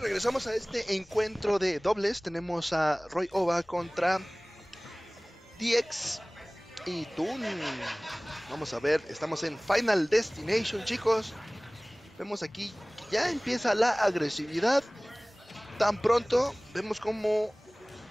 regresamos a este encuentro de dobles. Tenemos a Roy Ova contra DX y Toon. Vamos a ver, estamos en Final Destination, chicos. Vemos aquí, ya empieza la agresividad. Tan pronto vemos como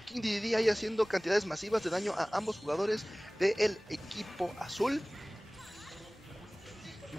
King DDD ahí haciendo cantidades masivas de daño a ambos jugadores del equipo azul.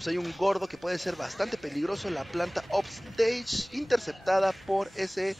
Vemos hay un gordo que puede ser bastante peligroso. La planta offstage interceptada por ese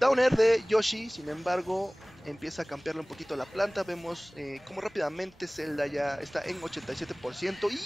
downer de Yoshi. Sin embargo, empieza a cambiarle un poquito la planta. Vemos eh, cómo rápidamente Zelda ya está en 87%. Y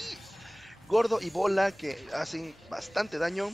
Gordo y Bola que hacen bastante daño.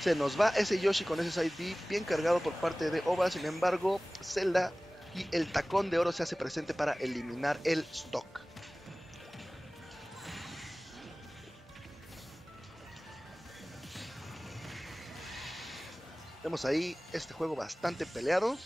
Se nos va ese Yoshi con ese side B bien cargado por parte de Oba. Sin embargo, Zelda y el tacón de oro se hace presente para eliminar el stock. Vemos ahí este juego bastante peleado.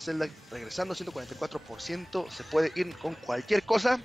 Zelda regresando 144%. Se puede ir con cualquier cosa.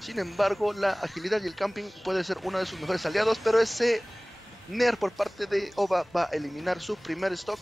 Sin embargo, la agilidad y el camping puede ser uno de sus mejores aliados. Pero ese Ner por parte de Oba va a eliminar su primer stock.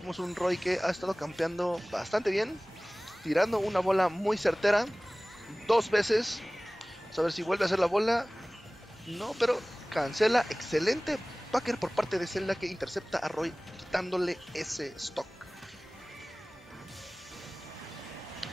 Vemos un Roy que ha estado campeando bastante bien. Tirando una bola muy certera. Dos veces. Vamos a ver si vuelve a hacer la bola. No, pero cancela. Excelente Packer por parte de Zelda que intercepta a Roy quitándole ese stock.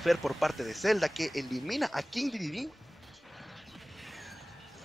Fer por parte de Zelda que elimina a King Dedede.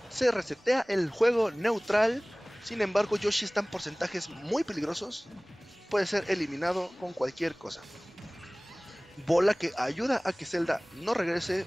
Se resetea el juego neutral. Sin embargo, Yoshi está en porcentajes muy peligrosos. Puede ser eliminado con cualquier cosa. Bola que ayuda a que Zelda no regrese.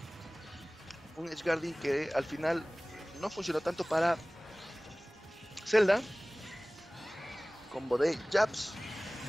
Un Edge Guarding que al final no funcionó tanto para Zelda. Combo de Jabs.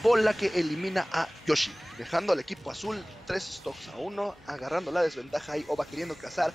Bola que elimina a Yoshi. Dejando al equipo azul 3 stocks a 1. Agarrando la desventaja y Oba queriendo cazar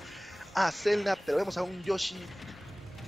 a Zelda. Pero vemos a un Yoshi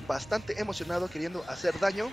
bastante emocionado queriendo hacer daño.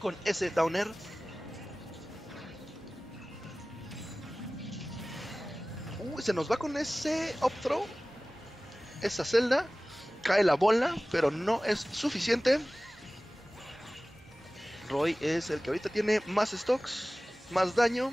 Con ese downer. Uh, se nos va con ese up throw. Esa Zelda. Cae la bola, pero no es suficiente. Roy es el que ahorita tiene más stocks, más daño.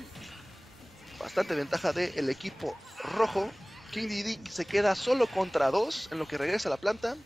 Bastante ventaja del equipo rojo. King Didi se queda solo contra dos en lo que regresa a la planta.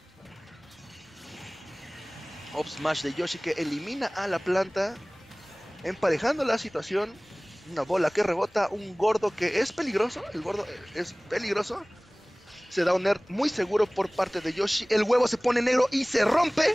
Up smash de Yoshi que elimina a la planta. Emparejando la situación. Una bola que rebota. Un gordo que es peligroso. El gordo es peligroso. Se da un nerd muy seguro por parte de Yoshi. El huevo se pone negro y se rompe.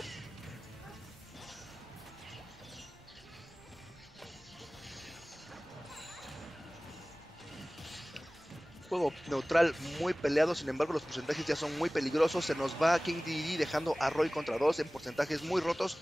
Juego neutral muy peleado, sin embargo los porcentajes ya son muy peligrosos. Se nos va King DD dejando a Roy contra 2 en porcentajes muy rotos.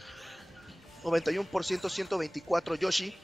91%, 124 Yoshi.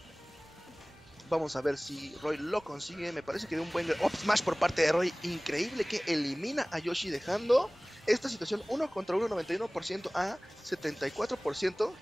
Vamos a ver si Roy lo consigue. Me parece que de un buen smash por parte de Roy. Increíble que elimina a Yoshi dejando esta situación 1 contra 1, 91% a 74%.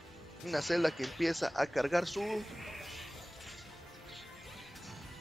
Una celda que empieza a cargar su,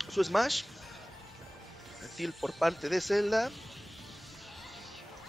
su smash por parte de Zelda.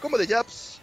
Como de Japs.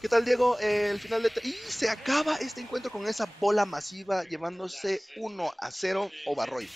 ¿Qué tal, Diego? el final de... Y se acaba este encuentro con esa bola masiva llevándose 1 a 0 Obarroy.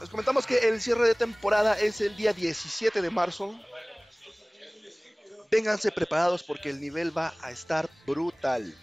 Les comentamos que el cierre de temporada es el día 17 de marzo. Ténganse preparados porque el nivel va a estar brutal.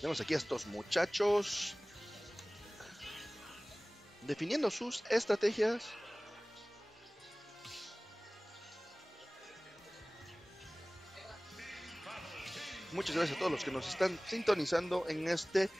Tenemos aquí a estos muchachos definiendo sus estrategias. Muchas gracias a todos los que nos están sintonizando en este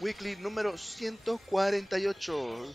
weekly número 148.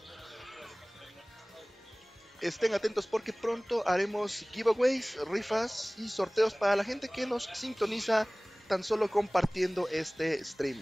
Estén atentos porque pronto haremos giveaways, rifas y sorteos para la gente que nos sintoniza tan solo compartiendo este stream.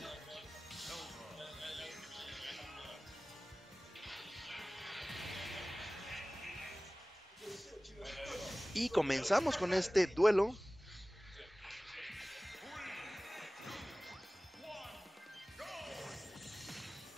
Y comenzamos con este duelo.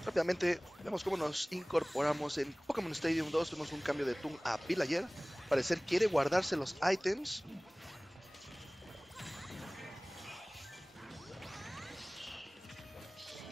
Rápidamente vemos cómo nos incorporamos en Pokémon Stadium 2. Vemos un cambio de Toon a Villager. Parecer quiere guardarse los ítems.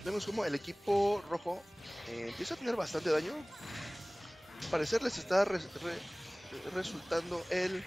Vemos como el equipo rojo eh, empieza a tener bastante daño. Parecer les está re- re- resultando el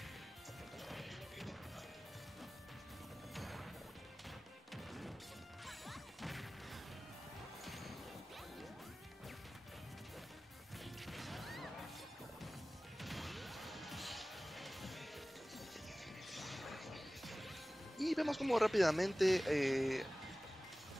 Y vemos como rápidamente eh,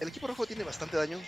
el equipo rojo tiene bastante daño.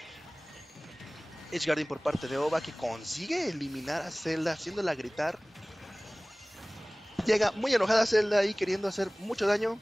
Edge Guardian por parte de Oba que consigue eliminar a Zelda haciéndola gritar. Llega muy enojada Zelda ahí queriendo hacer mucho daño.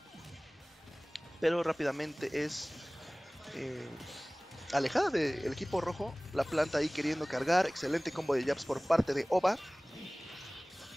Pero rápidamente es eh, alejada del equipo rojo. La planta ahí queriendo cargar. Excelente combo de jabs por parte de Oba.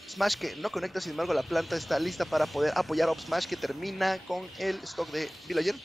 Smash que no conecta, sin embargo la planta está lista para poder apoyar a Smash que termina con el stock de Villager.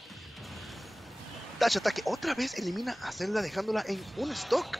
Dash ataque otra vez elimina a Zelda dejándola en un stock.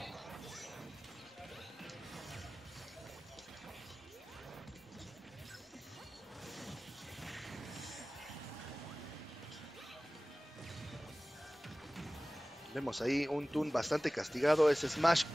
Vemos ahí un Toon bastante castigado. Ese Smash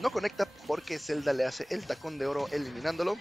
no conecta porque Zelda le hace el tacón de oro eliminándolo.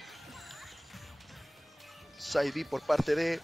Side B por parte de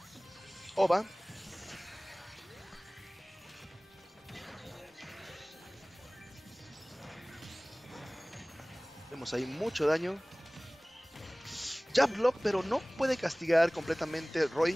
Oba. Vemos ahí mucho daño. Jab block, pero no puede castigar completamente Roy.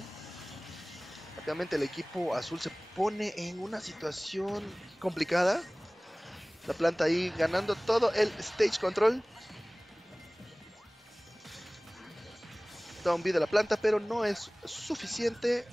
Rápidamente el equipo azul se pone en una situación complicada. La planta ahí ganando todo el stage control. Down B de la planta, pero no es suficiente.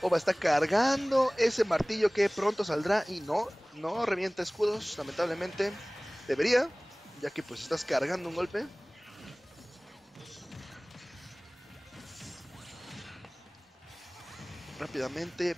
Oba está cargando ese martillo que pronto saldrá y no, no revienta escudos, lamentablemente. Debería, ya que pues estás cargando un golpe. Rápidamente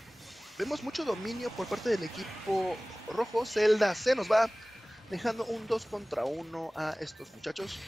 vemos mucho dominio por parte del equipo rojo. Zelda se nos va dejando un 2 contra 1 a estos muchachos.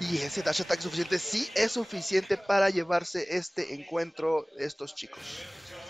Y ese dash attack suficiente, sí es suficiente para llevarse este encuentro estos chicos.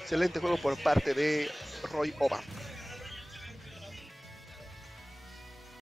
Excelente juego por parte de Roy Oba.